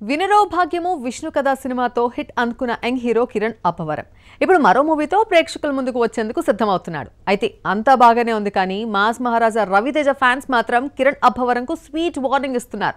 వినరో భాగ్యము విష్ణు కథ సినిమాతో హిట్ అందుకున్న యంగ్ హీరో కిరణ్ అపవరం. ఇప్పుడు మరో మూవీతో ప్రేక్షకుల ముందుకు వచ్చేందుకు సిద్ధమవుతున్నాడు. అయితే అంతా బాగానే ఉంది కానీ మాస్ మహారాజా రవితేజ ఫ్యాన్స్ మాత్రం కిరణ్ అపవరంకు స్వీట్ వార్నింగ్ ఇస్తున్నారు.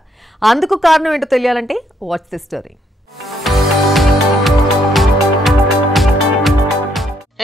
అందుకు కారణం ఏంటో తెలియాలంటే watch the story.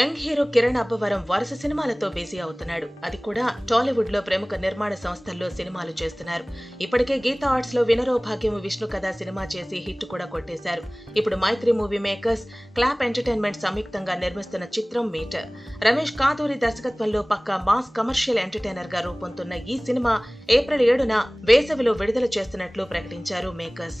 Young hero Kiran Abbavaram వరుస సినిమాలతో బిజీ అవుతున్నాడు. అది కూడా టాలీవుడ్లో ప్రముఖ నిర్మాణ సంస్థల్లో సినిమాలు చేస్తున్నారు. ఇప్పటికే గీతా ఆర్ట్స్లో వినరో భాగ్యము విష్ణు కథ సినిమా చేసి హిట్ కూడా కొట్టేశారు. ఇప్పుడు Mythri Movie Makers Clap Entertainment సంయుక్తంగా నిర్మిస్తున్న చిత్రం మీటర్. రమేష్ కాదూరి దర్శకత్వంలో పక్క మాస్ కమర్షియల్ ఎంటర్టైనర్గా రూపొందుతున్న ఈ సినిమా ఏప్రిల్ ఏడున వేసవిలో విడుదల చేస్తున్నట్లు ప్రకటించారు మేకర్స్.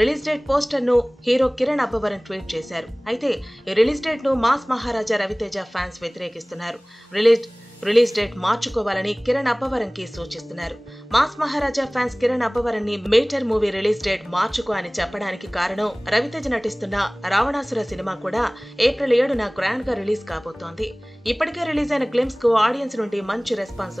రిలీజ్ డేట్ పోస్టర్ను హీరో కిరణ్ అబ్బవరం ట్వీట్ చేశారు. అయితే రిలీజ్ డేట్ను మాస్ మహారాజా రవితేజ ఫ్యాన్స్ వ్యతిరేకిస్తున్నారు. రిలీజ్ రిలీజ్ డేట్ మార్చుకోవాలని కిరణ్ అబ్బవరంకి సూచిస్తున్నారు. మాస్ మహారాజా ఫ్యాన్స్ కిరణ్ అబ్బవరంని మేటర్ మూవీ రిలీజ్ డేట్ మార్చుకో అని చెప్పడానికి కారణం రవితేజ నటిస్తున్న రావణాసుర సినిమా కూడా ఏప్రిల్ ఏడున గ్రాండ్గా రిలీజ్ కాబోతోంది. ఇప్పటికే రిలీజ్ అయిన గ్లిమ్స్కు ఆడియన్స్ నుండి మంచి రెస్పాన్స్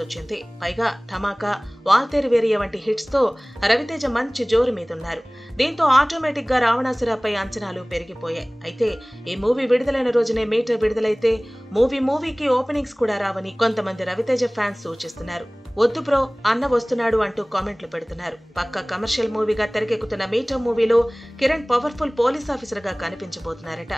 వచ్చింది. పైగా ధమాకా వాల్తేరు వేరియ వంటి హిట్స్తో రవితేజ మంచి జోరు మీదున్నారు. దీంతో ఆటోమేటిక్గా రావణాసురపై అంచనాలు పెరిగిపోయాయి. అయితే ఈ మూవీ విడుదలైన రోజునే మీటర్ విడుదలైతే మూవీ మూవీకి ఓపెనింగ్స్ కూడా రావని కొంతమంది రవితేజ ఫ్యాన్స్ సూచిస్తున్నారు. వద్దు బ్రో అన్న వస్తున్నాడు అంటూ కామెంట్లు పెడుతున్నారు. పక్క కమర్షియల్ మూవీగా తెరకెక్కుతున్న మీటర్ మూవీలో కిరణ్ పవర్ఫుల్ పోలీస్ ఆఫీసర్గా కనిపించబోతున్నారట.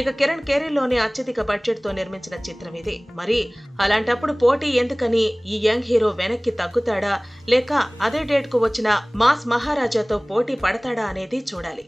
ఇక కిరణ్ కెరీర్లోని అత్యధిక బడ్జెట్తో నిర్మించిన చిత్రం ఇది. మరి అలాంటప్పుడు పోటీ ఎందుకని ఈ యంగ్ హీరో వెనక్కి తగ్గుతాడా? లేక అదే డేట్కు వచ్చిన మాస్ మహారాజాతో పోటీ పడతాడా అనేది చూడాలి.